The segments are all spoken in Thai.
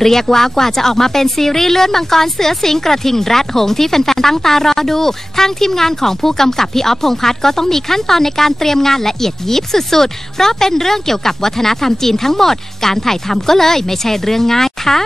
เรียกว่ากว่าจะออกมาเป็นซีรีส์เลื่อนมังกรเสือสิงกระทิงแรดหงที่แฟนๆตั้งตารอดู ทางทีมงานของผู้กำกับพี่ออฟพงษ์พัฒน์ก็ต้องมีขั้นตอนในการเตรียมงานละเอียดยิบสุดๆ เพราะเป็นเรื่องเกี่ยวกับวัฒนธรรมจีนทั้งหมด การถ่ายทำก็เลยไม่ใช่เรื่องง่ายค่ะ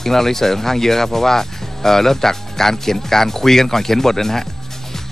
จริงเรารีเสิร์ชค่อนข้างเยอะครับเพราะว่าเเริ่มจากการเขียนการคุยกันก่อนเขียนบทนะฮะ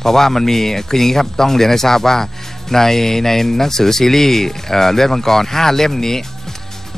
เพราะว่ามันมีคืออย่างนี้ครับต้องเรียนให้ทราบว่าในในหนังสือซีรีส์เอ่อเลือดมังกร5เล่มนี้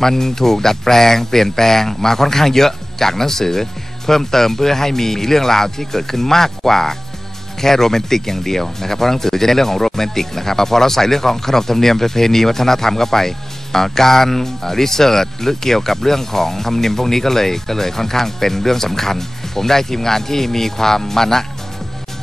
มันถูกดัดแปลง เปลี่ยนแปลงมาค่อนข้างเยอะจากหนังสือ เพิ่มเติมเพื่อให้มีเรื่องราวที่เกิดขึ้นมากกว่าแค่โรแมนติกอย่างเดียวนะครับเพราะหนังสือจะในเรื่องของโรแมนติกนะครับพอเราใส่เรื่องของขนบธรรมเนียมประเพณีวัฒนธรรมเข้าไป การรีเสิร์ชหรือเกี่ยวกับเรื่องของธรรมเนียมพวกนี้ก็เลยก็เลยค่อนข้างเป็นเรื่องสำคัญ ผมได้ทีมงานที่มีความมานะ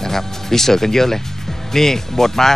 นะครับรีเสิร์ชกันเยอะเลย นี่บทมา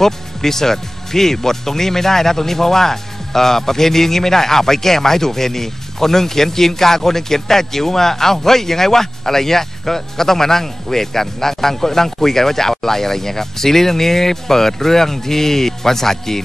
ปุ๊บรีเสิร์ชพี่บทตรงนี้ไม่ได้นะตรงนี้เพราะว่า ประเพณีอย่างนี้ไม่ได้อ้าวไปแก้มาให้ถูกประเพณี คนหนึงเขียนจีนกาคนหนึงเขียนแต้จิ๋วมาเอ้าเฮ้ยยังไงวะอะไรเงี้ยก็ก็ต้องมานั่งเวทกันนั่งนั่งนั่งคุยกันว่าจะเอาอะไรอะไรเงี้ยครับซีรีส์เรื่องนี้เปิดเรื่องที่วันศาสตร์จีน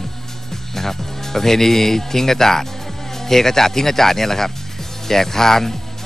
นะครับ ประเพณีทิ้งกระจาดเทกระจาดทิ้งกระจาดเนี่ยแหละครับ แจกทาน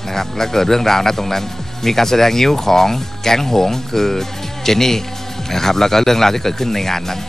นะครับแล้วเกิดเรื่องราวนะตรงนั้น มีการแสดงนิ้วของแก๊งหงคือเจนนี่นะครับแล้วก็เรื่องราวที่เกิดขึ้นในงานนั้น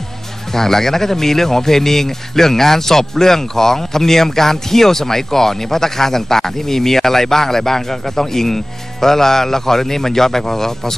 หลังจากนั้นก็จะมีเรื่องของประเพณีเรื่องงานศพเรื่องของธรรมเนียมการเที่ยวสมัยก่อนเนี่ยพัตตาคารต่างๆ ที่มีมีอะไรบ้างอะไรบ้างก็ก็ต้องอิง เพราะละละครเรื่องนี้มันย้อนไปพศพศ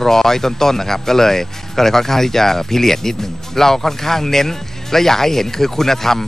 2500 ต้นๆนะครับก็เลยก็เลยค่อนข้างที่จะพิเรียดนิดหนึ่งเราค่อนข้างเน้น และอยากให้เห็นคือคุณธรรม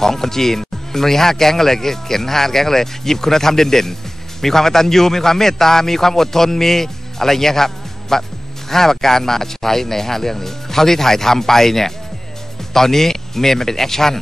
ของคนจีนมันมีห้าแก๊งก็เลยเขียนห้าแก๊งก็เลยหยิบคุณธรรมเด่นๆ มีความกตัญญูมีความเมตตา มีความอดทนมีอะไรเงี้ยครับห้าประการมาใช้ใน5เรื่องนี้ เท่าที่ถ่ายทำไปเนี่ย ตอนนี้เมนมันเป็นแอคชั่น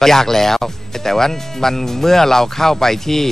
ก็ยากแล้ว แต่ว่ามันเมื่อเราเข้าไปที่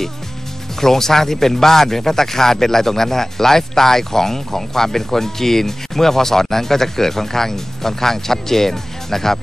โครงสร้างที่เป็นบ้านเป็นพัตตาคารเป็นอะไรตรงนั้นนะไลฟ์สไตล์ของของความเป็นคนจีน เมื่อพศนั้นก็จะเกิดค่อนข้างค่อนข้างชัดเจนนะครับ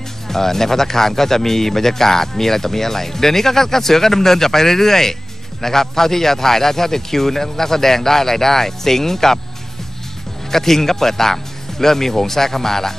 ในพัตตาคารก็จะมีบรรยากาศมีอะไรต่อมีอะไร เดี๋ยวนี้ก็ก็เสือก็ดำเนินต่อไปเรื่อยๆนะครับเท่าที่จะถ่ายได้เท่าที่คิวนักแสดงได้อะไรได้ สิงกับกระทิงก็เปิดตาม เริ่มมีหงแทรกเข้ามาละ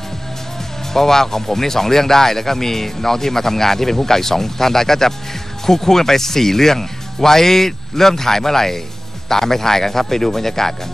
เพราะว่าของผมนี่สองเรื่องได้ แล้วก็มีน้องที่มาทำงานที่เป็นผู้กำกับอีกสองท่านได้ก็จะคู่คู่กันไปสี่เรื่อง ไว้เริ่มถ่ายเมื่อไหร่ ตามไปถ่ายกันครับ ไปดูบรรยากาศกัน